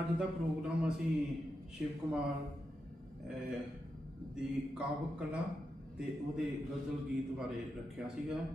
ਅੱਜ ਦਾ ਪ੍ਰੋਗਰਾਮ ਅਸੀਂ ਸ਼ਿਵ ਕੁਮਾਰ ਦੀ ਕਾਵਕ ਕਲਾ ਤੇ ਉਹਦੇ ਗਜ਼ਲ ਗੀਤ ਬਾਰੇ ਰੱਖਿਆ ਸੀਗਾ।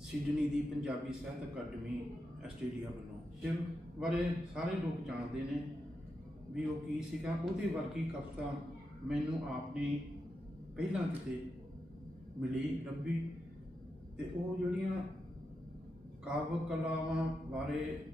ਸਿਡਨੀ ਦੀ ਪੰਜਾਬੀ ਸਾਹਿਤ ਅਕਾਦਮੀ ਆਸਟ੍ਰੇਲੀਆ ਵੱਲੋਂ। ਸ਼ਿਵ ਬਾਰੇ ਸਾਰੇ ਲੋਕ ਜਾਣਦੇ ਨੇ ਵੀ ਉਹ ਕੀ ਸੀਗਾ। ਉਹਦੀ ਵਰਗੀ ਕਵਿਤਾ ਮੈਨੂੰ ਆਪਣੀ ਪਹਿਲਾਂ ਕਿਤੇ ਮਿਲੀ ਲੱਭੀ ਤੇ ਉਹ ਜਿਹੜੀਆਂ ਕਾਵਕ ਕਲਾਵਾਂ ਬਾਰੇ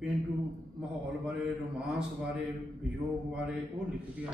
ਪੇਂਡੂ ਮਾਹੌਲ ਬਾਰੇ, ਰੋਮਾਂਸ ਬਾਰੇ, ਵਿਯੋਗ ਬਾਰੇ ਉਹ ਲਿਖ ਗਿਆ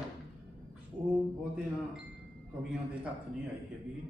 ਉਹ ਬਹੁਤਿਆਂ ਕਵੀਆਂ ਦੇ ਹੱਥ ਨਹੀਂ ਆਈ ਹੈਗੀ।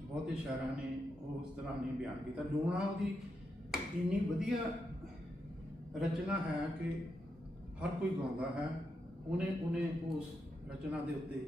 ਬਹੁਤੇ ਸ਼ਾਇਰਾਂ ਨੇ ਉਸ ਤਰ੍ਹਾਂ ਨਹੀਂ ਬਿਆਨ ਕੀਤਾ। ਲੂਣਾ ਉਹਦੀ ਇੰਨੀ ਵਧੀਆ ਰਚਨਾ ਹੈ ਕਿ ਹਰ ਕੋਈ ਗਾਉਂਦਾ ਹੈ। ਉਹਨੇ ਉਹਨੇ ਉਸ ਰਚਨਾ ਦੇ ਉੱਤੇ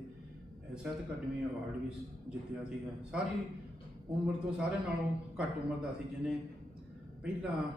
ਸਾਹਿਤ ਅਕਾਦਮੀ ਅਵਾਰਡ ਵੀ ਜਿੱਤਿਆ ਸੀਗਾ। ਸਾਰੀ ਉਮਰ ਤੋਂ ਸਾਰੇ ਨਾਲੋਂ ਘੱਟ ਉਮਰ ਦਾ ਸੀ ਜਿਹਨੇ। ਪਹਿਲਾ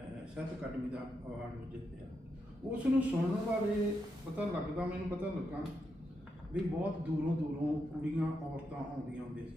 ਅਹ, ਸਾਹਿਤ ਅਕਾਦਮੀ ਦਾ ਅਵਾਰਡ ਜਿੱਤਿਆ ਉਸ ਨੂੰ ਸੁਣਨ ਵਾਲੇ ਪਤਾ ਲੱਗਦਾ ਮੈਨੂੰ ਪਤਾ ਲੱਗਾ ਵੀ ਬਹੁਤ ਦੂਰੋਂ ਦੂਰੋਂ ਕੁੜੀਆਂ ਔਰਤਾਂ ਆਉਂਦੀਆਂ ਹੁੰਦੀਆਂ ਸੀ।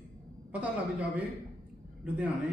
ਪਤਾ ਲੱਗ ਜਾਵੇ ਲੁਧਿਆਣੇ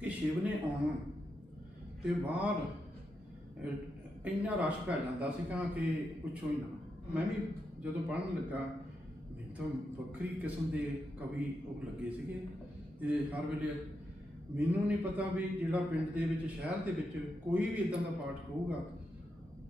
ਕਿ ਸ਼ਿਵ ਨੇ ਆਉਣਾ ਤੇ ਬਾਹਰ ਇੰਨਾ ਰਸ਼ ਪੈ ਜਾਂਦਾ ਸੀਗਾ ਕਿ ਪੁੱਛੋ ਹੀ ਨਾ। ਮੈਂ ਵੀ ਜਦੋਂ ਪੜ੍ਹਨ ਲੱਗਾ ਮੈਨੂੰ ਤਾਂ ਵੱਖਰੀ ਕਿਸਮ ਦੇ ਕਵੀ ਉਹ ਲੱਗੇ ਸੀਗੇ ਤੇ ਹਰ ਵੇਲੇ ਮੈਨੂੰ ਨਹੀਂ ਪਤਾ ਵੀ ਜਿਹੜਾ ਪਿੰਡ ਦੇ ਵਿੱਚ ਸ਼ਹਿਰ ਦੇ ਵਿੱਚ ਕੋਈ ਵੀ ਇਦਾਂ ਦਾ ਪਾਠ ਹੋਊਗਾ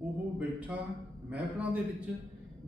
ਉਹ ਬੈਠਾ ਮਹਿਫਲਾਂ ਦੇ ਵਿੱਚ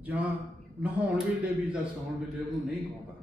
ਜਾਂ ਨਹਾਉਣ ਵੇਲੇ ਵੀ ਜਾਂ ਸੌਣ ਵੇਲੇ ਉਹਨੂੰ ਨਹੀਂ ਗਾਉਂਦਾ।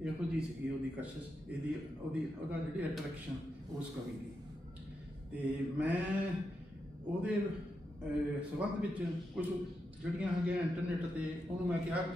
ਇਹੋ ਜੀ ਸੀ ਉਹਦੀ ਕਸ਼ਿਸ਼ ਇਹਦੀ ਉਹਦੀ ਉਹਦਾ ਜਿਹੜੀ ਅਟਰੈਕਸ਼ਨ ਉਸ ਕਵੀ ਦੀ। ਤੇ ਮੈਂ ਉਹਦੇ ਅਹ, ਸੰਬੰਧ ਵਿੱਚ ਕੁਝ ਜਿਹੜੀਆਂ ਹੈਗੀਆਂ ਇੰਟਰਨੈਟ ਤੇ ਉਹਨੂੰ ਮੈਂ ਕਿਹਾ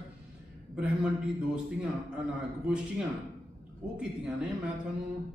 ਬ੍ਰਹਮੰਡੀ ਦੋਸਤੀਆਂ ਅਨਾ ਗੋਸ਼ਟੀਆਂ ਉਹ ਕੀਤੀਆਂ ਨੇ। ਮੈਂ ਤੁਹਾਨੂੰ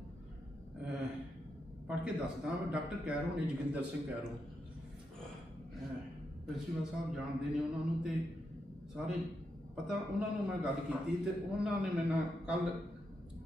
ਪੜ੍ਹ ਕੇ ਦੱਸਦਾ ਡਾਕਟਰ ਕੈਰੋ ਨੇ, ਜੋਗਿੰਦਰ ਸਿੰਘ ਕੈਰੋ ਪ੍ਰਿੰਸੀਪਲ ਸਾਹਿਬ ਜਾਣਦੇ ਨੇ ਉਹਨਾਂ ਨੂੰ ਤੇ ਸਾਰੇ ਪਤਾ, ਉਹਨਾਂ ਨੂੰ ਮੈਂ ਗੱਲ ਕੀਤੀ ਤੇ ਉਹਨਾਂ ਨੇ ਮੈਨੂੰ ਕੱਲ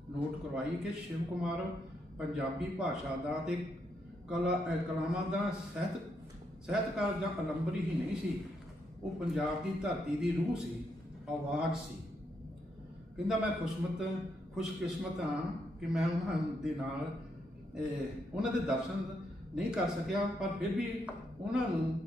ਨੋਟ ਕਰਵਾਈ ਕਿ ਸ਼ਿਵ ਕੁਮਾਰ ਪੰਜਾਬੀ ਭਾਸ਼ਾ ਦਾ ਤੇ ਕਲਾ, ਅਹ ਕਲਾਵਾਂ ਦਾ ਸਹਿਤ, ਸਾਹਿਤਕਾਰ ਜਾਂ ਅਲੰਬਰੀ ਹੀ ਨਹੀਂ ਸੀ। ਉਹ ਪੰਜਾਬ ਦੀ ਧਰਤੀ ਦੀ ਰੂਹ ਸੀ, ਆਵਾਜ਼ ਸੀ। ਕਹਿੰਦਾ, ਮੈਂ ਖੁਸ਼ਮਤ, ਖੁਸ਼ਕਿਸਮਤ ਹਾਂ ਕਿ ਮੈਂ ਉਹਨਾਂ ਦੇ ਨਾਲ ਉਹਨਾਂ ਦੇ ਦਰਸ਼ਨ ਨਹੀਂ ਕਰ ਸਕਿਆ, ਪਰ ਫਿਰ ਵੀ ਉਹਨਾਂ ਨੂੰ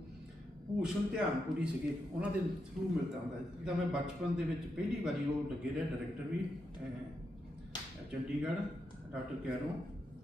ਭੂਸ਼ਣ ਧਿਆਨਪੁਰੀ ਸੀਗੇ, ਉਹਨਾਂ ਦੇ ਥਰੂ ਮਿਲਦਾ ਹੁੰਦਾ ਜਿੱਦਾਂ ਮੈਂ ਬਚਪਨ ਦੇ ਵਿੱਚ ਪਹਿਲੀ ਵਾਰੀ ਉਹ ਲੱਗੇ ਰਹੇ ਡਾਇਰੈਕਟਰ ਵੀ ਚੰਡੀਗੜ੍ਹ, ਡਾਕਟਰ ਕੈਰੋਂ।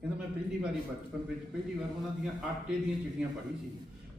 ਕਹਿੰਦਾ ਮੈਂ ਪਹਿਲੀ ਵਾਰੀ ਬਚਪਨ ਵਿੱਚ ਪਹਿਲੀ ਵਾਰ ਉਹਨਾਂ ਦੀਆਂ ਆਟੇ ਦੀਆਂ ਚਿੱਠੀਆਂ ਪੜ੍ਹੀ ਸੀ।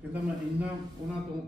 ਕਹਿੰਦਾ ਮੈਂ ਇੰਨਾ ਉਹਨਾਂ ਤੋਂ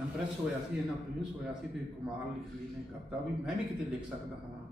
ਇੰਪ੍ਰੈਸ ਹੋਇਆ ਸੀ, ਇੰਨਾ ਪ੍ਰਯੂਸ ਹੋਇਆ ਸੀ ਵੀ ਕਮਾਲ ਲਿਖੀ ਨੇ ਕਵਿਤਾ ਵੀ, ਮੈਂ ਵੀ ਕਿਤੇ ਲਿਖ ਸਕਦਾ ਹਾਂ।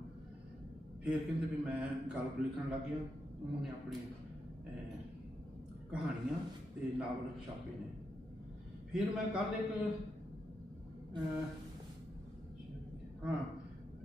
ਫਿਰ ਕਹਿੰਦੇ ਵੀ ਮੈਂ ਗਲਪ ਲਿਖਣ ਲੱਗ ਗਿਆ। ਉਹਨੇ ਆਪਣੀ ਕਹਾਣੀਆਂ ਤੇ ਨਾਵਲ ਛਾਪੇ ਨੇ। ਫਿਰ ਮੈਂ ਕੱਲ ਇੱਕ ਹਾਂ,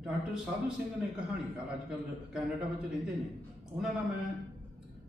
ਡਾਕਟਰ ਸਾਧੂ ਸਿੰਘ ਨੇ ਕਹਾਣੀਕਾਰ ਅੱਜ ਕੱਲ੍ਹ ਕੈਨੇਡਾ ਵਿੱਚ ਰਹਿੰਦੇ ਨੇ। ਉਹਨਾਂ ਨਾਲ ਮੈਂ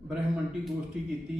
ਬ੍ਰਹਿਮੰਡੀ ਗੋਸ਼ਟੀ ਕੀਤੀ।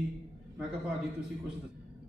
ਮੈਂ ਕਿਹਾ ਭਾਜੀ ਤੁਸੀਂ ਕੁਝ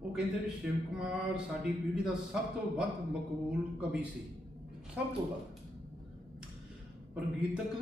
ਉਹ ਕਹਿੰਦੇ ਵੀ ਸ਼ਿਵ ਕੁਮਾਰ ਸਾਡੀ ਪੀੜ੍ਹੀ ਦਾ ਸਭ ਤੋਂ ਵੱਧ ਮਕਬੂਲ ਕਵੀ ਸੀ। ਸਭ ਤੋਂ ਵੱਧ। ਪਰ ਗੀਤਕ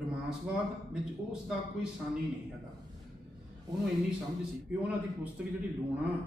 ਰੋਮਾਂਸਵਾਦ ਵਿੱਚ ਉਸ ਦਾ ਕੋਈ ਸਾਨੀ ਨਹੀਂ ਹੈਗਾ। ਉਹਨੂੰ ਇੰਨੀ ਸਮਝ ਸੀ ਕਿ ਉਹਨਾਂ ਦੀ ਪੁਸਤਕ ਜਿਹੜੀ ਲੂਣਾ,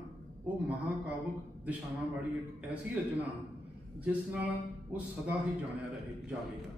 ਉਹ ਮਹਾਕਾਵਕ ਦਿਸ਼ਾਵਾਂ ਵਾਲੀ ਇੱਕ ਐਸੀ ਰਚਨਾ ਜਿਸ ਨਾਲ ਉਹ ਸਦਾ ਹੀ ਜਾਣਿਆ ਰਹੇ, ਜਾਵੇਗਾ।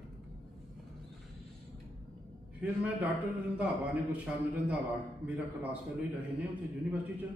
ਫਿਰ ਮੈਂ ਡਾਕਟਰ ਰੰਧਾਵਾ ਨੇ ਗੁਰਸ਼ਰਨ ਰੰਧਾਵਾ ਮੇਰਾ ਕਲਾਸ ਫੈਲੋ ਹੀ ਰਹੇ ਨੇ ਉੱਥੇ ਯੂਨੀਵਰਸਿਟੀ ਚ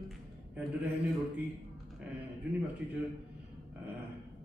ਹੈਡ ਰਹੇ ਨੇ ਰੁੜਕੀ ਯੂਨੀਵਰਸਿਟੀ ਚ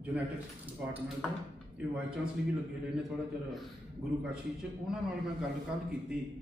ਜੈਨੇਟਿਕਸ ਡਿਪਾਰਟਮੈਂਟ ਤੋਂ। ਇਹ ਵਾਈਸ ਚਾਂਸਲਰ ਵੀ ਲੱਗੇ ਰਹੇ ਨੇ ਥੋੜਾ ਚਿਰ। ਗੁਰੂ ਕਾਸ਼ੀ ਚ, ਉਹਨਾਂ ਨਾਲ ਮੈਂ ਗੱਲ ਕੱਲ ਕੀਤੀ।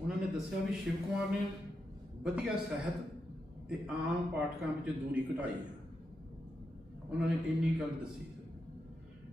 ਉਹਨਾਂ ਨੇ ਦੱਸਿਆ ਵੀ ਸ਼ਿਵ ਕੁਮਾਰ ਨੇ ਵਧੀਆ ਸਾਹਿਤ ਤੇ ਆਮ ਪਾਠਕਾਂ ਵਿੱਚ ਦੂਰੀ ਘਟਾਈ ਹੈ। ਉਹਨਾਂ ਨੇ ਇੰਨੀ ਗੱਲ ਦੱਸੀ।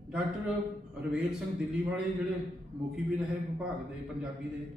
ਡਾਕਟਰ ਰਵੇਲ ਸਿੰਘ ਦਿੱਲੀ ਵਾਲੇ ਜਿਹੜੇ ਮੁਖੀ ਵੀ ਰਹੇ ਵਿਭਾਗ ਦੇ, ਪੰਜਾਬੀ ਦੇ,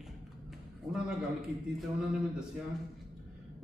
ਉਹਨਾਂ ਨਾਲ ਗੱਲ ਕੀਤੀ ਤੇ ਉਹਨਾਂ ਨੇ ਮੈਨੂੰ ਦੱਸਿਆ,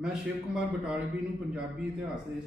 ਮੈਂ ਸ਼ਿਵ ਕੁਮਾਰ ਬਟਾਲਵੀ ਨੂੰ ਪੰਜਾਬੀ ਇਤਿਹਾਸ ਦੇ,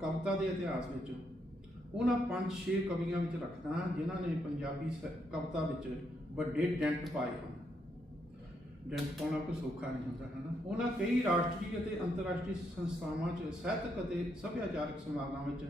ਕਵਿਤਾ ਦੇ ਇਤਿਹਾਸ ਵਿੱਚ ਉਹਨਾਂ ਪੰਜ ਛੇ ਕਵੀਆਂ ਵਿੱਚ ਰੱਖਦਾ ਹਾਂ, ਜਿਨ੍ਹਾਂ ਨੇ ਪੰਜਾਬੀ ਸ- ਕਵਿਤਾ ਵਿੱਚ ਵੱਡੇ ਡੈਂਟ ਪਾਏ ਹਨ ਡੈਂਟ ਪਾਉਣਾ ਕੋਈ ਸੌਖਾ ਨਹੀਂ ਹੁੰਦਾ ਹੈ ਨਾ ਉਹਨਾਂ ਕਈ ਰਾਸ਼ਟਰੀ ਅਤੇ ਅੰਤਰਰਾਸ਼ਟਰੀ ਸੰਸਥਾਵਾਂ 'ਚ ਸਾਹਿਤਕ ਅਤੇ ਸੱਭਿਆਚਾਰਕ ਸਮਾਗਮਾਂ ਵਿੱਚ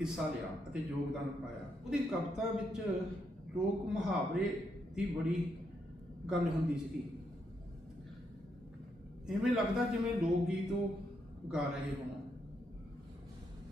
ਹਿੱਸਾ ਲਿਆ ਅਤੇ ਯੋਗਦਾਨ ਪਾਇਆ। ਉਹਦੀ ਕਵਿਤਾ ਵਿੱਚ ਲੋਕ ਮੁਹਾਵਰੇ ਦੀ ਬੜੀ ਗੱਲ ਹੁੰਦੀ ਸੀ। ਇਵੇਂ ਲੱਗਦਾ ਜਿਵੇਂ ਲੋਕ ਗੀਤ ਉਹ ਗਾ ਰਹੇ ਹੋਣ।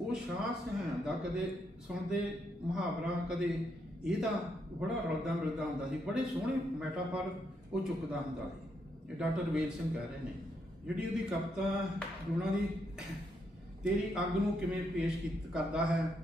ਉਹ ਸ਼ਾਹ ਸਹਿਣ ਦਾ ਕਦੇ ਸੁਣਦੇ ਮੁਹਾਵਰਾ, ਕਦੇ ਇਹਦਾ ਬੜਾ ਰਲਦਾ ਮਿਲਦਾ ਹੁੰਦਾ ਸੀ, ਬੜੇ ਸੋਹਣੇ ਮੈਟਾਫਰ ਉਹ ਚੁੱਕਦਾ ਹੁੰਦਾ ਸੀ, ਇਹ ਡਾਕਟਰ ਵੇਲ ਸਿੰਘ ਕਹਿ ਰਹੇ ਨੇ। ਜਿਹੜੀ ਉਹਦੀ ਕਵਿਤਾ ਉਹਨਾਂ ਦੀ ਤੇਰੀ ਅੱਗ ਨੂੰ ਕਿਵੇਂ ਪੇਸ਼ ਕੀਤ ਕਰਦਾ ਹੈ,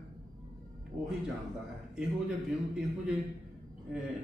ਉਹੀ ਜਾਣਦਾ ਹੈ। ਇਹੋ ਜਿਹੇ ਬਿੰਬ ਇਹੋ ਜਿਹੇ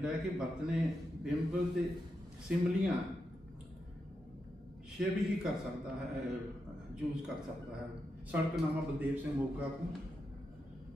ਲੈ ਕੇ ਵਰਤਨੇ ਬਿੰਬ ਤੇ ਸਿਮਲੀਆਂ ਸ਼ਿਵ ਹੀ ਕਰ ਸਕਦਾ ਹੈ ਯੂਜ਼ ਕਰ ਸਕਦਾ ਹੈ। ਸੜਕਨਾਮਾ ਬਲਦੇਵ ਸਿੰਘ ਮੋਗਾ ਤੋਂ।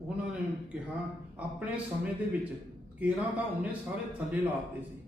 ਉਹਨਾਂ ਨੇ ਕਿਹਾ, ਆਪਣੇ ਸਮੇਂ ਦੇ ਵਿੱਚ ਕੇਰਾਂ ਤਾਂ ਉਹਨੇ ਸਾਰੇ ਥੱਲੇ ਲਾਤੇ ਸੀ।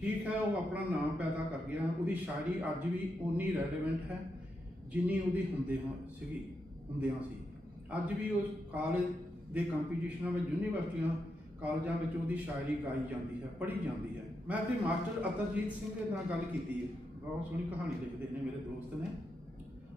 ਠੀਕ ਹੈ, ਉਹ ਆਪਣਾ ਨਾਮ ਪੈਦਾ ਕਰ ਗਿਆ। ਉਹਦੀ ਸ਼ਾਇਰੀ ਅੱਜ ਵੀ ਓਨੀ ਰੈਲੇਵੈਂਟ ਹੈ ਜਿੰਨੀ ਉਹਦੀ ਹੁੰਦੇ ਹਾਂ, ਸੀਗੀ, ਹੁੰਦਿਆਂ ਸੀ। ਅੱਜ ਵੀ ਉਸ ਕਾਲਜ ਦੇ ਕੰਪੀਟੀਸ਼ਨਾਂ ਵਿੱਚ, ਯੂਨੀਵਰਸਿਟੀਆਂ, ਕਾਲਜਾਂ ਵਿੱਚ ਉਹਦੀ ਸ਼ਾਇਰੀ ਗਾਈ ਜਾਂਦੀ ਹੈ, ਪੜ੍ਹੀ ਜਾਂਦੀ ਹੈ। ਮੈਂ ਤੇ ਮਾਸਟਰ ਅਤਰਜੀਤ ਸਿੰਘ ਦੇ ਨਾਲ ਗੱਲ ਕੀਤੀ ਹੈ। ਬਹੁਤ ਸੋਹਣੀ ਕਹਾਣੀ ਲਿਖਦੇ ਨੇ ਮੇਰੇ ਦੋਸਤ ਨੇ।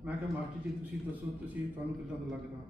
ਮੈਂ ਕਿਹਾ ਮਾਸਟਰ ਜੀ ਤੁਸੀਂ ਦੱਸੋ ਤੁਸੀਂ ਤੁਹਾਨੂੰ ਕਿੱਦਾਂ ਦਾ ਲੱਗਦਾ?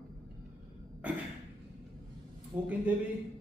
ਉਹ ਕਹਿੰਦੇ ਵੀ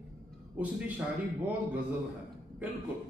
ਉਸ ਦੀ ਸ਼ਾਇਰੀ ਬਹੁਤ ਗਜ਼ਲ ਹੈ। ਬਿਲਕੁਲ।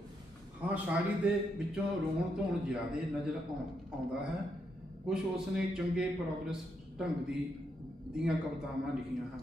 ਹਾਂ ਸ਼ਾਇਰੀ ਦੇ ਵਿੱਚੋਂ ਰੋਣ ਧੋਣ ਜ਼ਿਆਦੇ ਨਜ਼ਰ ਆਉ- ਆਉਂਦਾ ਹੈ। ਕੁਝ ਉਸ ਨੇ ਚੰਗੇ ਪ੍ਰੋਗਰੈਸ ਢੰਗ ਦੀ ਦੀਆਂ ਕਵਿਤਾਵਾਂ ਲਿਖੀਆਂ ਹਨ।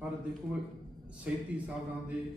ਪਰ ਦੇਖੋ 37 ਸਾਲਾਂ ਦੇ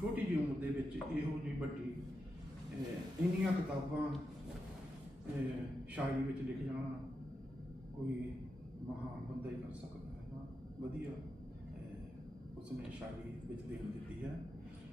ਛੋਟੀ ਜਿਹੀ ਉਮਰ ਦੇ ਵਿੱਚ ਇਹੋ ਜਿਹੀ ਵੱਡੀ ਇੰਨੀਆਂ ਕਿਤਾਬਾਂ ਸ਼ਾਇਰੀ ਵਿੱਚ ਲਿਖ ਜਾਣਾ ਕੋਈ ਮਹਾਨ ਬੰਦਾ ਹੀ ਕਰ ਸਕਦਾ ਹੈ ਨਾ। ਵਧੀਆ ਉਸਨੇ ਸ਼ਾਇਰੀ ਵਿੱਚ ਦੇਣ ਦਿੱਤੀ ਹੈ।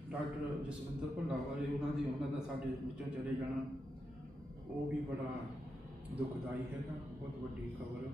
ਡਾਕਟਰ ਜਸਵਿੰਦਰ ਭੱਲਾ ਵਾਲੇ ਉਹਨਾਂ ਦੀ ਉਹਨਾਂ ਦਾ ਸਾਡੇ ਵਿੱਚੋਂ ਚਲੇ ਜਾਣਾ, ਉਹ ਵੀ ਬੜਾ ਦੁਖਦਾਈ ਹੈਗਾ ਬਹੁਤ ਵੱਡੀ ਖਬਰ,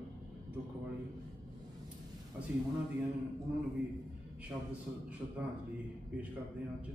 ਦੁੱਖ ਵਾਲੀ। ਅਸੀਂ ਉਹਨਾਂ ਦੀਆਂ, ਉਹਨਾਂ ਨੂੰ ਵੀ ਸ਼ਬਦ ਸ- ਸ਼ਰਧਾਂਜਲੀ ਪੇਸ਼ ਕਰਦੇ ਹਾਂ ਅੱਜ।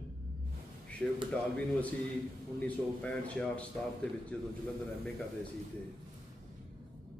ਸ਼ਿਵ ਬਟਾਲਵੀ ਨੂੰ ਅਸੀਂ 1965 66 ਸਤਾਬ ਦੇ ਵਿੱਚ ਜਦੋਂ ਜਲੰਧਰ ਐਮਏ ਕਰ ਰਹੇ ਸੀ ਤੇ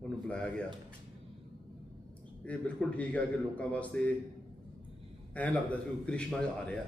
ਉਹਨੂੰ ਬੁਲਾਇਆ ਗਿਆ। ਇਹ ਬਿਲਕੁਲ ਠੀਕ ਹੈ ਕਿ ਲੋਕਾਂ ਵਾਸਤੇ ਐਂ ਲੱਗਦਾ ਸੀ ਕਿ ਕ੍ਰਿਸ਼ਮਾ ਆ ਰਿਹਾ।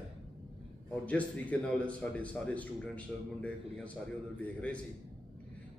ਔਰ ਜਿਸ ਤਰੀਕੇ ਨਾਲ ਸਾਡੇ ਸਾਰੇ ਸਟੂਡੈਂਟਸ, ਮੁੰਡੇ, ਕੁੜੀਆਂ ਸਾਰੇ ਉਧਰ ਵੇਖ ਰਹੇ ਸੀ,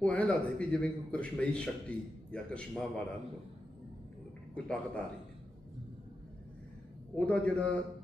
ਉਹ ਐਂ ਲੱਗਦਾ ਸੀ ਕਿ ਜਿਵੇਂ ਕੋਈ ਕ੍ਰਿਸ਼ਮਈ ਸ਼ਕਤੀ ਜਾਂ ਕ੍ਰਿਸ਼ਮਾ ਵਾਲਾ ਕੋਈ ਤਾਕਤ ਆ ਰਹੀ ਹੈ। ਉਹਦਾ ਜਿਹੜਾ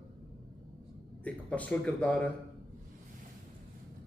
ਇੱਕ ਪਰਸਨਲ ਕਿਰਦਾਰ ਹੈ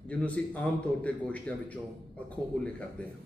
ਜਿਹਨੂੰ ਅਸੀਂ ਆਮ ਤੌਰ ਤੇ ਗੋਸ਼ਟੀਆਂ ਵਿੱਚੋਂ ਅੱਖੋਂ ਓਲੇ ਕਰਦੇ ਹਾਂ।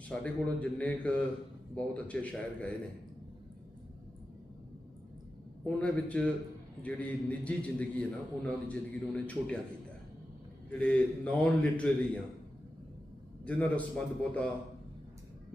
ਸਾਡੇ ਕੋਲੋਂ ਜਿੰਨੇ ਕੁ ਬਹੁਤ ਅੱਛੇ ਸ਼ਾਇਰ ਗਏ ਨੇ, ਉਹਨਾਂ ਵਿੱਚ ਜਿਹੜੀ ਨਿੱਜੀ ਜ਼ਿੰਦਗੀ ਹੈ ਨਾ, ਉਹਨਾਂ ਦੀ ਜ਼ਿੰਦਗੀ ਨੂੰ ਉਹਨੇ ਛੋਟਿਆ ਕੀਤਾ ਜਿਹੜੇ ਨਾਨ ਲਿਟਰੇਰੀ ਆ, ਜਿਨ੍ਹਾਂ ਦਾ ਸੰਬੰਧ ਬਹੁਤਾ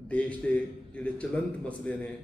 ਦੇਸ਼ ਦੇ ਜਿਹੜੇ ਚਲੰਤ ਮਸਲੇ ਨੇ,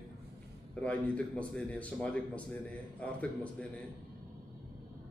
ਰਾਜਨੀਤਿਕ ਮਸਲੇ ਨੇ, ਸਮਾਜਿਕ ਮਸਲੇ ਨੇ, ਆਰਥਿਕ ਮਸਲੇ ਨੇ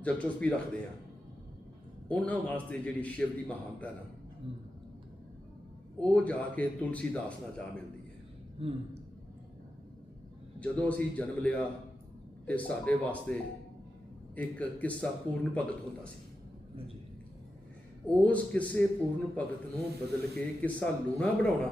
ਦਿਲਚਸਪੀ ਰੱਖਦੇ ਆ। ਉਹਨਾਂ ਵਾਸਤੇ ਜਿਹੜੀ ਸ਼ਿਵ ਦੀ ਮਹਾਨਤਾ ਨਾ ਉਹ ਜਾ ਕੇ ਤੁਲਸੀਦਾਸ ਨਾਲ ਜਾ ਮਿਲਦੀ ਹੈ। ਜਦੋਂ ਅਸੀਂ ਜਨਮ ਲਿਆ ਤੇ ਸਾਡੇ ਵਾਸਤੇ ਇੱਕ ਕਿੱਸਾ ਪੂਰਨ ਭਗਤ ਹੁੰਦਾ ਸੀ। ਉਸ ਕਿਸੇ ਪੂਰਨ ਭਗਤ ਨੂੰ ਬਦਲ ਕੇ ਕਿੱਸਾ ਲੂਣਾ ਬਣਾਉਣਾ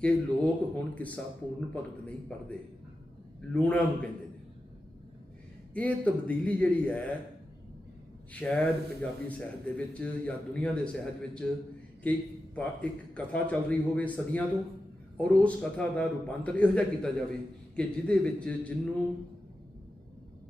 ਕਿ ਲੋਕ ਹੁਣ ਕਿੱਸਾ ਪੂਰਨ ਭਗਤ ਨਹੀਂ ਪੜ੍ਹਦੇ। ਲੂਣਾ ਨੂੰ ਕਹਿੰਦੇ ਨੇ। ਇਹ ਤਬਦੀਲੀ ਜਿਹੜੀ ਹੈ ਸ਼ਾਇਦ ਪੰਜਾਬੀ ਸਾਹਿਤ ਦੇ ਵਿੱਚ ਜਾਂ ਦੁਨੀਆ ਦੇ ਸਾਹਿਤ ਵਿੱਚ ਕਿ ਇੱਕ ਕਥਾ ਚੱਲ ਰਹੀ ਹੋਵੇ ਸਦੀਆਂ ਤੋਂ ਔਰ ਉਸ ਕਥਾ ਦਾ ਰੂਪਾਂਤਰ ਇਹੋ ਜਿਹਾ ਕੀਤਾ ਜਾਵੇ ਕਿ ਜਿਹਦੇ ਵਿੱਚ ਜਿਹਨੂੰ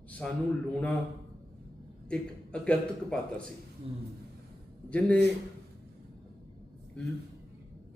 ਸਾਨੂੰ ਲੂਣਾ ਇੱਕ ਅਕਰਤਕ ਪਾਤਰ ਸੀ। ਜਿਨੇ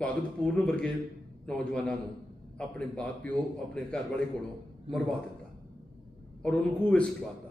ਭਗਤ ਪੂਰਨ ਵਰਗੇ ਨੌਜਵਾਨਾਂ ਨੂੰ ਆਪਣੇ ਬਾਪ ਪਿਓ ਆਪਣੇ ਘਰ ਵਾਲੇ ਕੋਲੋਂ ਮਰਵਾ ਦਿੱਤਾ। ਔਰ ਉਹਨੂੰ ਖੂਹ ਵਿੱਚ ਸੁੱਟਵਾਤਾ।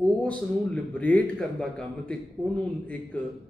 ਉਸ ਨੂੰ ਲਿਬਰੇਟ ਕਰਨ ਦਾ ਕੰਮ ਤੇ ਉਹਨੂੰ ਇੱਕ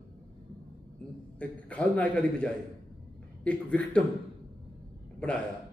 ਇੱਕ ਖਲਨਾਇਕਾ ਦੀ ਬਜਾਏ ਇੱਕ ਵਿਕਟਮ ਬਣਾਇਆ।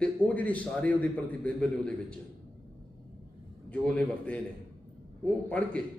ਤੇ ਉਹ ਜਿਹੜੀ ਸਾਰੇ ਉਹਦੇ ਪ੍ਰਤੀਬਿੰਬ ਨੇ ਉਹਦੇ ਵਿੱਚ ਜੋ ਉਹਨੇ ਵਰਤੇ ਨੇ, ਉਹ ਪੜ੍ਹ ਕੇ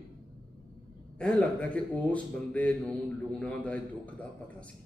ਐਂ ਲੱਗਦਾ ਕਿ ਉਸ ਬੰਦੇ ਨੂੰ ਲੂਣਾ ਦਾ ਦੁੱਖ ਦਾ ਪਤਾ ਸੀ।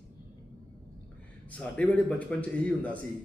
ਸਾਡੇ ਵੇਲੇ ਬਚਪਨ 'ਚ ਇਹੀ ਹੁੰਦਾ ਸੀ,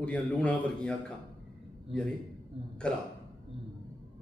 ਉਹਦੀਆਂ ਲੂਣਾ ਵਰਗੀਆਂ ਅੱਖਾਂ। ਯਾਨੀ ਖਰਾਬ।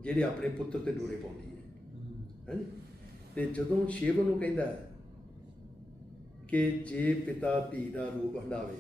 ਜਿਹੜੇ ਆਪਣੇ ਪੁੱਤਰ ਤੇ ਡੋਰੇ ਪਾਉਂਦੀ ਹੈ। ਹੈਂ। ਤੇ ਜਦੋਂ ਸ਼ਿਵ ਨੂੰ ਕਹਿੰਦਾ ਕਿ ਜੇ ਪਿਤਾ ਧੀ ਦਾ ਰੂਪ ਹੰਡਾਵੇ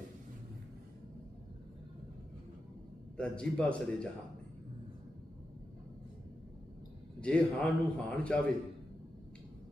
ਤਾਂ ਜੀਬਾ ਸਰੇ ਜਹਾਨ ਜੇ ਹਾਣ ਨੂੰ ਹਾਣ ਚਾਵੇ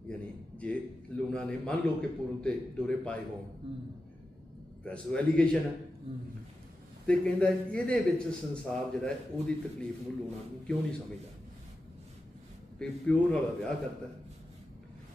ਯਾਨੀ ਜੇ ਲੂਣਾ ਨੇ ਮੰਨ ਲਓ ਕਿ ਪੂਰਨ ਤੇ ਡੋਰੇ ਪਾਏ ਹੋਣ ਵੈਸੇ ਐਲੀਗੇਸ਼ਨ ਹੈ। ਤੇ ਕਹਿੰਦਾ ਇਹਦੇ ਵਿੱਚ ਸੰਸਾਰ ਜਿਹੜਾ ਹੈ, ਉਹਦੀ ਤਕਲੀਫ ਨੂੰ ਲੂਣਾ ਨੂੰ ਕਿਉਂ ਨਹੀਂ ਸਮਝਦਾ? ਤੇ ਪਿਓ ਨਾਲ ਵਿਆਹ ਕਰਦਾ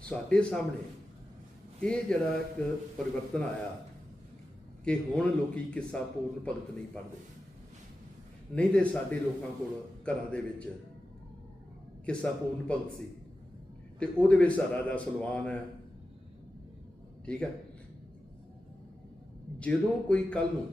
ਸਾਡੇ ਸਾਹਮਣੇ ਇਹ ਜਿਹੜਾ ਇੱਕ ਪਰਿਵਰਤਨ ਆਇਆ ਕਿ ਹੁਣ ਲੋਕੀ ਕਿੱਸਾ ਪੂਰਨ ਭਗਤ ਨਹੀਂ ਪੜ੍ਹਦੇ। ਨਹੀਂ ਤੇ ਸਾਡੇ ਲੋਕਾਂ ਕੋਲ ਘਰਾਂ ਦੇ ਵਿੱਚ ਕਿੱਸਾ ਪੂਰਨ ਭਗਤ ਸੀ ਤੇ ਉਹਦੇ ਵਿੱਚ ਸਾਰਾ ਦਾ ਸਲਵਾਨ ਹੈ, ਠੀਕ ਹੈ। ਜਦੋਂ ਕੋਈ ਕੱਲ ਨੂੰ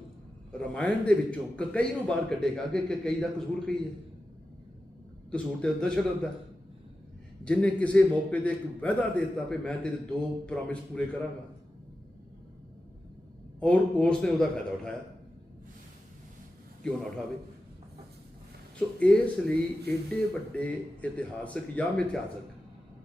ਰਮਾਇਣ ਦੇ ਵਿੱਚੋਂ ਕਕਈ ਨੂੰ ਬਾਹਰ ਕੱਢੇਗਾ ਕਿ ਕਕਈ ਦਾ ਕਸੂਰ ਕੀ ਹੈ। ਕਸੂਰ ਤੇ ਦਸ਼ਰਥ ਦਾ ਜਿਨੇ ਕਿਸੇ ਮੌਕੇ ਤੇ ਇੱਕ ਵਾਅਦਾ ਦੇ ਦਿੱਤਾ ਵੀ ਮੈਂ ਤੇਰੇ ਦੋ ਪ੍ਰੋਮਿਸ ਪੂਰੇ ਕਰਾਂਗਾ। ਔਰ ਉਸ ਨੇ ਉਹਦਾ ਫਾਇਦਾ ਉਠਾਇਆ। ਕਿਉਂ ਨਾ ਉਠਾਵੇ? ਸੋ ਇਸ ਲਈ ਏਡੇ ਵੱਡੇ ਇਤਿਹਾਸਕ ਜਾਂ ਮਿਥਿਹਾਸਕ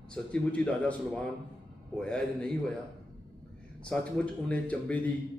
ਸੱਚੀ ਮੁੱਚੀ ਰਾਜਾ ਸੁਲਵਾਨ ਹੋਇਆ ਜਾਂ ਨਹੀਂ ਹੋਇਆ, ਸੱਚਮੁੱਚ ਉਹਨੇ ਚੰਬੇ ਦੀ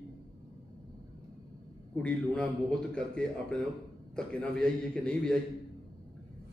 ਕੁੜੀ ਲੂਣਾ ਮੋਹਤ ਕਰਕੇ ਆਪਣੇ ਨਾਲ ਧੱਕੇ ਨਾਲ ਵਿਆਹੀ ਹੈ ਕਿ ਨਹੀਂ ਵਿਆਹੀ?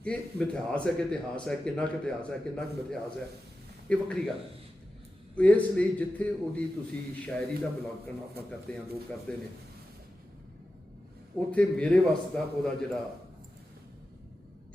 ਇਹ ਮਿਥਿਹਾਸ ਹੈ ਕਿ ਇਤਿਹਾਸ ਹੈ, ਕਿੰਨਾ ਕੁ ਇਤਿਹਾਸ ਹੈ, ਕਿੰਨਾ ਕੁ ਮਿਥਿਹਾਸ ਹੈ? ਇਹ ਵੱਖਰੀ ਗੱਲ ਹੈ। ਇਸ ਲਈ ਜਿੱਥੇ ਉਹਦੀ ਤੁਸੀਂ ਸ਼ਾਇਰੀ ਦਾ ਮੁਲਾਂਕਣ ਆਪਾਂ ਕਰਦੇ ਹਾਂ, ਲੋਕ ਕਰਦੇ ਨੇ, ਉੱਥੇ ਮੇਰੇ ਵਾਸਤੇ ਦਾ ਉਹਦਾ ਜਿਹੜਾ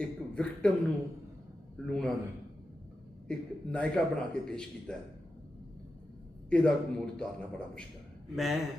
ਇੱਕ ਵਿਕਟਮ ਨੂੰ ਲੂਣਾ ਨੇ ਇੱਕ ਨਾਇਕਾ ਬਣਾ ਕੇ ਪੇਸ਼ ਕੀਤਾ ਹੈ। ਇਹਦਾ ਮੂਲ ਉਤਾਰਨਾ ਬੜਾ ਮੁਸ਼ਕਲ ਹੈ। ਮੈਂ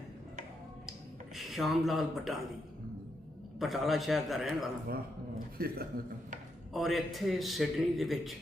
ਸ਼ਾਮ ਲਾਲ ਬਟਾਲੀ। ਬਟਾਲਾ ਸ਼ਹਿਰ ਦਾ ਰਹਿਣ ਵਾਲਾ। ਔਰ ਇੱਥੇ ਸਿਡਨੀ ਦੇ ਵਿੱਚ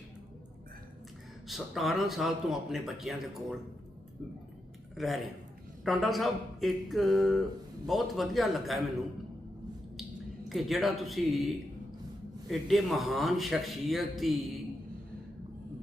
17 ਸਾਲ ਤੋਂ ਆਪਣੇ ਬੱਚਿਆਂ ਦੇ ਕੋਲ ਰਹਿ ਰਿਹਾ। ਟਾਂਡਾ ਸਾਹਿਬ ਇੱਕ ਬਹੁਤ ਵਧੀਆ ਲੱਗਾ ਮੈਨੂੰ ਕਿ ਜਿਹੜਾ ਤੁਸੀਂ ਏਡੇ ਮਹਾਨ ਸ਼ਖਸੀਅਤ ਦੀ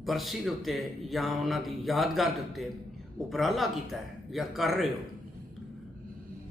ਬਰਸੀ ਦੇ ਉੱਤੇ ਜਾਂ ਉਹਨਾਂ ਦੀ ਯਾਦਗਾਰ ਦੇ ਉੱਤੇ ਉਪਰਾਲਾ ਕੀਤਾ ਹੈ ਜਾਂ ਕਰ ਰਹੇ ਹੋ।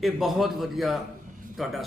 ਇਹ ਬਹੁਤ ਵਧੀਆ ਤੁਹਾਡਾ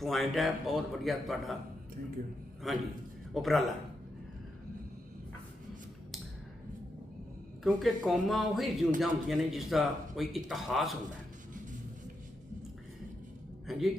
ਪੁਆਇੰਟ ਹੈ ਬਹੁਤ ਵਧੀਆ ਤੁਹਾਡਾ ਥੈਂਕ ਯੂ ਹਾਂਜੀ ਉਪਰਾਲਾ। ਕਿਉਂਕਿ ਕੌਮਾਂ ਉਹੀ ਜਿਉਂਦੀਆਂ ਹੁੰਦੀਆਂ ਨੇ ਜਿਸ ਦਾ ਕੋਈ ਇਤਿਹਾਸ ਹੁੰਦਾ ਹੈ। ਹਾਂਜੀ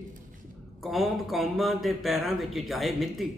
ਕੌਮ ਕੌਮਾਂ ਦੇ ਪੈਰਾਂ ਵਿੱਚ ਜਾਏ ਮਿੱਟੀ।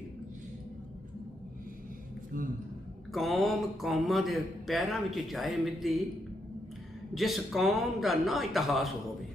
ਕੌਮ ਕੌਮਾਂ ਦੇ ਪੈਰਾਂ ਵਿੱਚ ਜਾਏ ਮਿੱਟੀ ਜਿਸ ਕੌਮ ਦਾ ਨਾ ਇਤਿਹਾਸ ਹੋਵੇ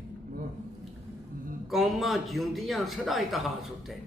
ਕੌਮਾਂ ਜਿਉਂਦੀਆਂ ਸਦਾ ਇਤਿਹਾਸ ਉੱਤੇ।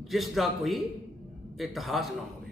ਜਿਸ ਦਾ ਕੋਈ ਇਤਿਹਾਸ ਨਾ ਹੋਵੇ।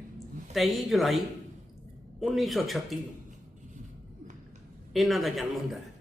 23 ਜੁਲਾਈ 1936 ਨੂੰ ਇਹਨਾਂ ਦਾ ਜਨਮ ਹੁੰਦਾ ਹੈ।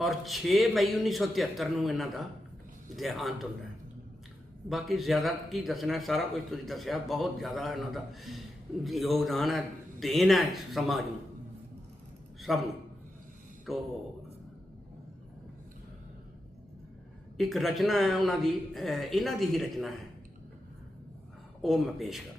ਔਰ 6 ਮਈ 1973 ਨੂੰ ਇਹਨਾਂ ਦਾ ਦੇਹਾਂਤ ਹੁੰਦਾ ਹੈ। ਬਾਕੀ ਜ਼ਿਆਦਾ ਕੀ ਦੱਸਣਾ ਸਾਰਾ ਕੁਝ ਤੁਸੀਂ ਦੱਸਿਆ। ਬਹੁਤ ਜ਼ਿਆਦਾ ਇਹਨਾਂ ਦਾ ਯੋਗਦਾਨ ਹੈ ਦੇਣ ਹੈ ਸਮਾਜ ਨੂੰ ਸਭ ਨੂੰ। ਤੋ ਇੱਕ ਰਚਨਾ ਹੈ ਉਹਨਾਂ ਦੀ ਇਹਨਾਂ ਦੀ ਹੀ ਰਚਨਾ ਹੈ। ਉਹ ਮੈਂ ਪੇਸ਼ ਕਰਦਾ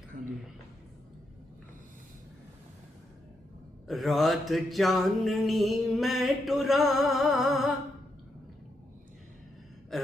ਰਾਤ ਚਾਨਣੀ ਮੈਂ ਟੁਰਾ।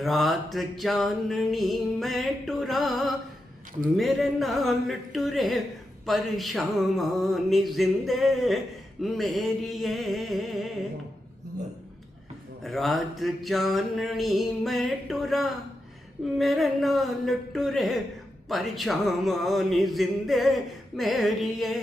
ਰਾਤ ਚਾਨਣੀ ਮੈਂ ਟੁਰਾ। ਮੇਰੇ ਨਾਲ ਟੁਰੇ ਪਰਛਾਵਾਂ ਨੀ ਜ਼ਿੰਦੇ ਮੇਰੀਏ। ਰਾਤ ਚਾਨਣੀ ਮੈਂ ਟੁਰਾ, ਮੇਰੇ ਨਾਲ ਟੁਰੇ ਪਰਛਾਵਾਂ ਨੀ ਜ਼ਿੰਦੇ ਮੇਰੀਏ।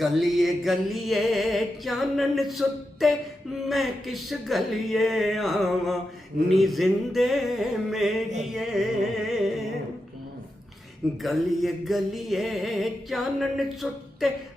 ਗਲੀਏ ਗਲੀਏ ਚਾਨਣ ਸੁੱਤੇ, ਮੈਂ ਕਿਸ ਗਲੀਏ ਆਵਾਂ ਨੀ ਜ਼ਿੰਦੇ ਮੇਰੀਏ। ਗਲੀਏ ਗਲੀਏ ਚਾਨਣ ਸੁੱਤੇ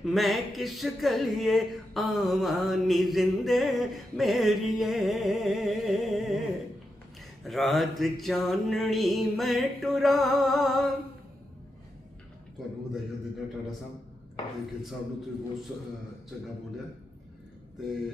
ਮੈਂ ਕਿਸ ਗਲੀਏ ਆਵਾਂ ਨੀ ਜ਼ਿੰਦੇ ਮੇਰੀਏ? ਰਾਤ ਚਾਨਣੀ ਮੈਂ ਟੁਰਾ। ਤੁਹਾਨੂੰ ਵਧਾਈਆਂ ਦਿੰਦਾ ਟਾਟਾ ਸਾਹਿਬ। ਤੇ ਗਿੱਲ ਸਾਹਿਬ ਨੂੰ ਤੁਸੀਂ ਬਹੁਤ ਚੰਗਾ ਬੋਲਿਆ। ਤੇ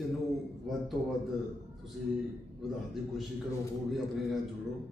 ਇਹਨੂੰ ਵੱਧ ਤੋਂ ਵੱਧ ਤੁਸੀਂ ਵਧਾਉਣ ਦੀ ਕੋਸ਼ਿਸ਼ ਕਰੋ, ਹੋਰ ਵੀ ਆਪਣੇ ਨਾਲ ਜੋੜੋ,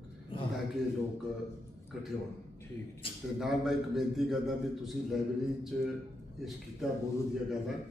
ਤਾਂ ਕਿ ਲੋਕ ਇਕੱਠੇ ਹੋਣ। ਠੀਕ ਤੇ ਨਾਲ ਮੈਂ ਇੱਕ ਬੇਨਤੀ ਕਰਦਾ ਕਿ ਤੁਸੀਂ ਲਾਇਬ੍ਰੇਰੀ 'ਚ ਇਸ ਕੀਤਾ ਬਹੁਤ ਵਧੀਆ ਗੱਲ ਹੈ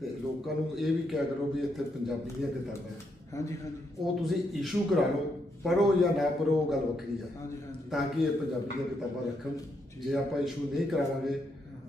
ਤੇ ਲੋਕਾਂ ਨੂੰ ਇਹ ਵੀ ਕਿਹਾ ਕਰੋ ਵੀ ਇੱਥੇ ਪੰਜਾਬੀ ਦੀਆਂ ਕਿਤਾਬਾਂ। ਹਾਂਜੀ ਹਾਂਜੀ। ਉਹ ਤੁਸੀਂ ਇਸ਼ੂ ਕਰਾ ਲਓ ਪੜੋ ਜਾਂ ਨਾ ਪੜੋ ਉਹ ਗੱਲ ਵੱਖਰੀ ਹੈ ਹਾਂਜੀ ਹਾਂਜੀ। ਤਾਂ ਕਿ ਇਹ ਪੰਜਾਬੀ ਦੀਆਂ ਕਿਤਾਬਾਂ ਰੱਖਣ। ਜੇ ਆਪਾਂ ਇਸ਼ੂ ਨਹੀਂ ਕਰਾਵਾਂਗੇ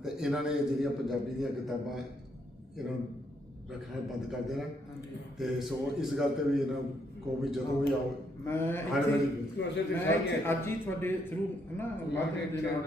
ਤੇ ਇਹਨਾਂ ਨੇ ਜਿਹੜੀਆਂ ਪੰਜਾਬੀ ਦੀਆਂ ਕਿਤਾਬਾਂ ਇਹਨਾਂ ਨੂੰ ਰੱਖਣਾ ਬੰਦ ਕਰ ਦੇਣਾ। ਤੇ ਸੋ ਇਸ ਗੱਲ ਤੇ ਵੀ ਇਹਨਾਂ ਕੋ ਵੀ ਜਦੋਂ ਵੀ ਆਓ ਮੈਂ ਹਰ ਵਾਰੀ ਇੱਥੇ ਮੈਂ ਇੱਥੇ। ਅੱਜ ਹੀ ਤੁਹਾਡੇ ਥਰੂ ਨਾ ਮਾਧਿਅਮ ਦੇ ਨਾਲ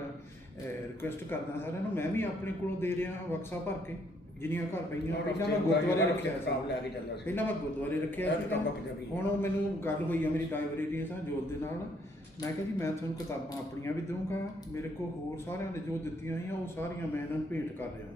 ਰਿਕੁਐਸਟ ਕਰਦਾ ਸਾਰਿਆਂ ਨੂੰ। ਮੈਂ ਵੀ ਆਪਣੇ ਕੋਲੋਂ ਦੇ ਰਿਹਾ ਬਕਸਾ ਭਰ ਕੇ ਜਿੰਨੀਆਂ ਘਰ ਪਈਆਂ। ਪਹਿਲਾਂ ਮੈਂ ਗੁਰਦੁਆਰੇ ਰੱਖਿਆ ਸੀ। ਲੈ ਕੇ ਜਾਂਦਾ ਸੀ। ਪਹਿਲਾਂ ਮੈਂ ਗੁਰਦੁਆਰੇ ਰੱਖਿਆ ਸੀ। ਹੁਣ ਉਹ ਮੈਨੂੰ ਗੱਲ ਹੋਈ ਆ ਮੇਰੀ ਲਾਇਬ੍ਰੇਰੀ ਸਾਹਿਬ ਜੋਤ ਦੇ ਨਾਲ। ਮੈਂ ਕਿਹਾ ਜੀ ਮੈਂ ਤੁਹਾਨੂੰ ਕਿਤਾਬਾਂ ਆਪਣੀਆਂ ਵੀ ਦਊਂਗਾ। ਮੇਰੇ ਕੋਲ ਹੋਰ ਸਾਰਿਆਂ ਨੇ ਜੋ ਦਿੱਤੀਆਂ ਹੋਈਆਂ ਉਹ ਸਾਰੀਆਂ ਮੈਂ ਇਹਨਾਂ ਨੂੰ ਭੇਟ ਕਰ ਰਿਹਾ।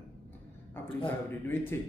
ਆਪਣੀ ਲਾਇਬ੍ਰੇਰੀ ਨੂੰ ਇੱਥੇ।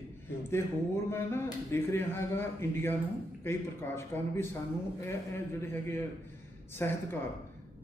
ਤੇ ਹੋਰ ਮੈਂ ਨਾ ਦੇਖ ਰਿਹਾ ਹੈਗਾ ਇੰਡੀਆ ਨੂੰ ਕਈ ਪ੍ਰਕਾਸ਼ਕਾਂ ਨੂੰ ਵੀ ਸਾਨੂੰ ਇਹ ਇਹ ਜਿਹੜੇ ਹੈਗੇ ਆ ਸਾਹਿਤਕਾਰ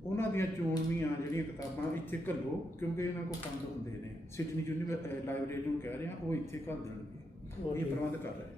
ਉਹਨਾਂ ਦੀਆਂ ਚੋਣਵੀਆਂ ਜਿਹੜੀਆਂ ਕਿਤਾਬਾਂ ਇੱਥੇ ਘੱਲੋ ਕਿਉਂਕਿ ਇਹਨਾਂ ਕੋਲ ਫੰਡ ਹੁੰਦੇ ਨੇ। ਸਿਡਨੀ ਯੂਨੀਵਰਸਿਟੀ ਲਾਇਬ੍ਰੇਰੀ ਨੂੰ ਕਹਿ ਰਿਹਾ ਉਹ ਇੱਥੇ ਘੱਲ ਦੇਣਗੇ। ਇਹ ਪ੍ਰਬੰਧ ਕਰ ਰਹੇ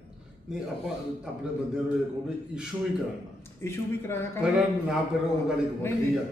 ਨਹੀਂ ਆਪਾਂ ਆਪਣੇ ਬੰਦੇ ਨੂੰ ਇਹ ਕਹੋ ਵੀ ਇਸ਼ੂ ਹੀ ਕਰਾਣਾ ਇਸ਼ੂ ਵੀ ਕਰਾਇਆ ਕਰਨ ਨਾ ਕਰੋ ਉਹ ਗੱਲ ਇੱਕ ਨਹੀਂ, ਵੱਖਰੀ ਆ।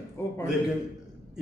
ਲੇਕਿਨ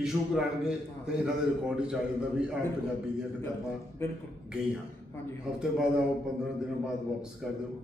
ਇਸ਼ੂ ਕਰਾਣਗੇ। ਤੇ ਇਹਨਾਂ ਦੇ ਰਿਕਾਰਡ ਹੀ ਚੱਲ ਜਾਂਦਾ ਵੀ ਆਹ ਬਿਲਕੁਲ। ਪੰਜਾਬੀ ਦੀਆਂ ਕਿਤਾਬਾਂ ਬਿਲਕੁਲ। ਗਈਆਂ। ਹਾਂਜੀ ਹਫ਼ਤੇ ਬਾਅਦ ਆਓ 15 ਦਿਨਾਂ ਬਾਅਦ ਵਾਪਸ ਕਰ ਦਿਓ।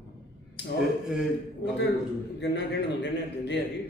ਹਾਂ। ਇਹ ਇਹ ਉਹ ਗੱਲ ਤੇ ਹੋ ਜੂਗੀ ਜਿੰਨਾ ਦਿਨ ਹੁੰਦੇ ਨੇ ਦਿੰਦੇ ਆ ਜੀ।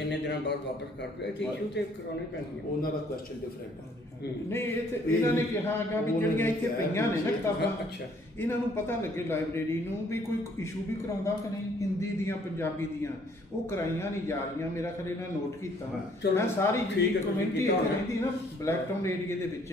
ਇੰਨੇ ਦਿਨਾਂ ਬਾਅਦ ਵਾਪਸ ਕਰ ਦਿਓ। ਇਹ ਇਸ਼ੂ ਤੇ ਕਰਾਉਣੇ ਪੈਣਗੇ। ਉਹਨਾਂ ਦਾ ਕੁਐਸਚਨ ਡਿਫਰੈਂਟ ਹੈ। ਨਹੀਂ ਇਹ ਤੇ ਇਹਨਾਂ ਨੇ ਕਿਹਾ ਹੈਗਾ ਵੀ ਉਹਨਾਂ ਨੇ ਜਿਹੜੀਆਂ ਇੱਥੇ ਕਿਹਾ ਪਈਆਂ ਨੇ ਨਾ ਵੀ ਕਿਤਾਬਾਂ ਅੱਛਾ। ਇਹਨਾਂ ਨੂੰ ਪਤਾ ਲੱਗੇ ਲਾਇਬ੍ਰੇਰੀ ਨੂੰ ਵੀ ਕੋਈ ਇਸ਼ੂ ਵੀ ਕਰਾਉਂਦਾ ਕਿ ਨਹੀਂ ਹਿੰਦੀ ਦੀਆਂ ਪੰਜਾਬੀ ਦੀਆਂ। ਉਹ ਕਰਾਈਆਂ ਨਹੀਂ ਜਾ ਰਹੀਆਂ। ਮੇਰਾ ਖਰੇ ਇਹਨਾਂ ਨੋਟ ਕੀਤਾ। ਮੈਂ ਸਾਰੀ ਠੀਕ ਜਿਹੜੀ ਕਮਿਊਨਿਟੀ। ਰਹਿੰਦੀ ਨਾ ਬਲੈਕ ਟਾਊਨ ਏਰੀਆ ਦੇ ਵਿੱਚ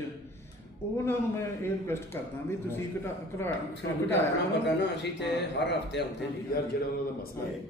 ਉਹਨਾਂ ਨੂੰ ਮੈਂ ਇਹ ਰਿਕੁਐਸਟ ਕਰਦਾ ਵੀ ਤੁਸੀਂ ਘਟਾ ਘਟਾ ਸਾਨੂੰ ਤਾਂ ਆਪਣਾ ਪਤਾ ਨਾ ਅਸੀਂ ਤੇ ਹਰ ਹਫ਼ਤੇ ਆਉਂਦੇ ਜੀ ਯਾਰ ਜਿਹੜਾ ਉਹਨਾਂ ਦਾ ਮਸਲਾ ਹੈ।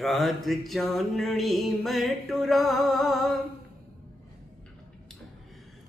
ਰਾਤ ਚਾਨਣੀ ਮੈਂ ਟੁਰਾ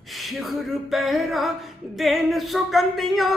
ਸ਼ਿਖਰ ਪਹਿਰਾ ਦਿਨ ਸੁਗੰਧੀਆਂ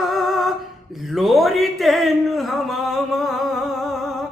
ਲੋਰੀ ਦਿਨ ਹਵਾਵਾਂ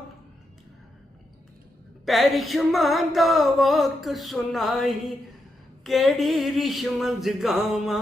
ਪੈਰਿਸ਼ਮਾਂ ਦਾ ਵਾਕ ਸੁਣਾਈ ਕਿਹੜੀ ਰਿਸ਼ਮ ਜਗਾਵਾਂ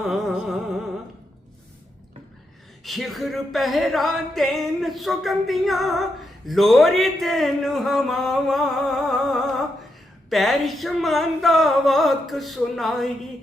ਸ਼ਿਖਰ ਪਹਿਰਾ ਦੇਨ ਸੁਗੰਧੀਆਂ ਲੋਰੀ ਦੇਨ ਹਮਾਵਾ ਪੈਰਿਸ਼ਮਾਂ ਦਾ ਵਾਕ ਸੁਣਾਈ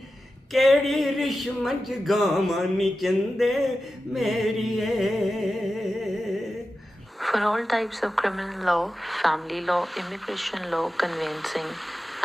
ਕਿਹੜੀ ਰਿਸ਼ਮ ਜਗਾਵਾਂ ਨੀ ਚੰਦੇ ਮੇਰੀਏ For all types of criminal law, family law, immigration law, conveyancing,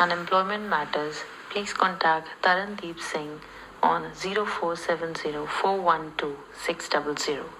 and employment matters, please contact Tarandeep Singh on 0470 412 600.